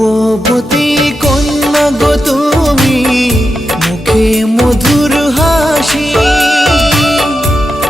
রূপবতী কন্যা গো তুমি, মুখে মধুর হাসি।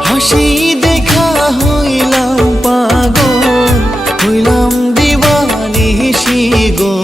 হাসি দেখা হইলাম পাগল, হইলাম দিবানি গো।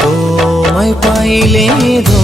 তোমায় পাইলে গো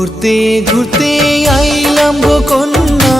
ঘুরতে ঘুরতে আইলাম গো কন্যা।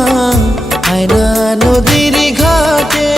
আয়না নদীর ঘাটে।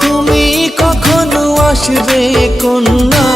তুমি কখনো আসবে কন্যা?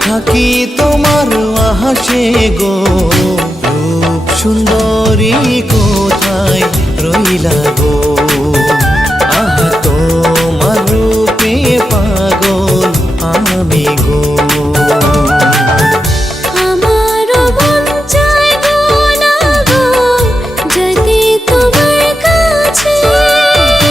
থাকি তোমার আহাসে গো।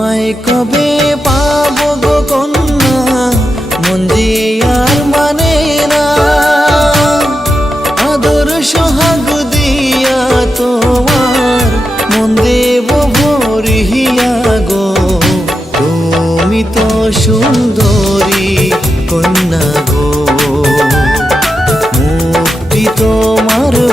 তোমায় কবে পা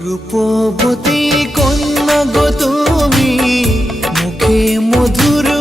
রূপবতী